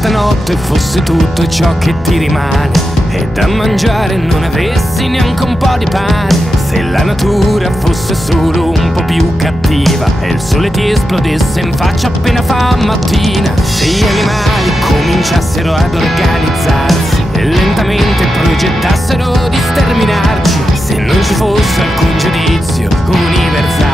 salute fosse tutto ciò che ti rimane. E da mangiare non avessi neanche un po' di pane. Se la natura fosse solo un po' più cattiva e il sole ti esplodesse in faccia appena fa mattina. Se gli animali cominciassero ad organizzarsi e lentamente progettassero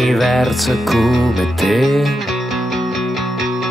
l'universo è come te,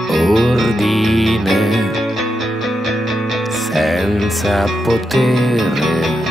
ordine senza potere.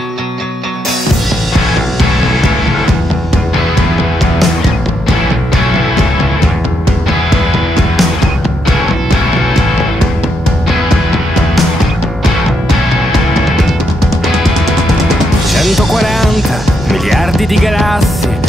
miliardi di galassie,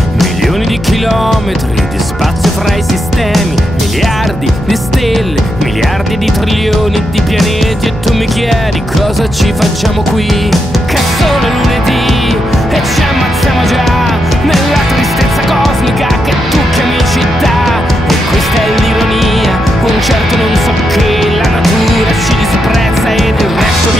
chilometri di spazio fra i sistemi, miliardi di stelle, miliardi di trilioni di pianeti e tu mi chiedi cosa ci facciamo qui? Che solo è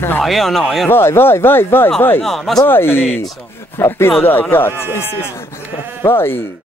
No, io no, io no. Vai, vai, vai, vai, No, vai. no, vai. Appino No, dai, no. cazzo. Vai.